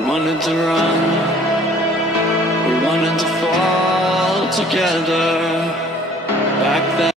wanted to run, we wanted to fall together. Back then.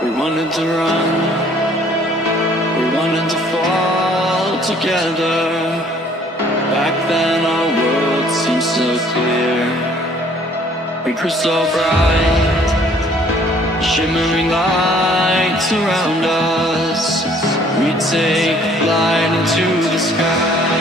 We wanted to run, we wanted to fall together. Back then, our world seemed so clear. We grew so bright, shimmering lights around us. We take flight into the sky.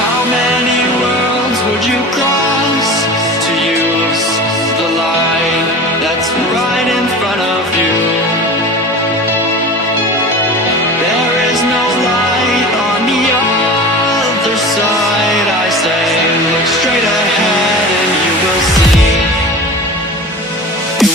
How many worlds would you cross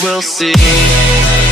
will see.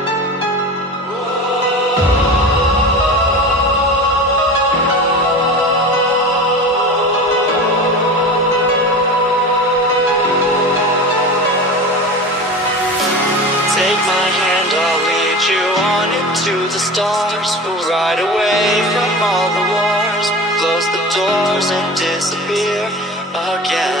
Take my hand, I'll lead you on into the stars. We'll ride away from all the wars. Close the doors and disappear again.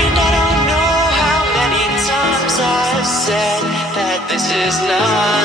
And I don't know how many times I've said that this is not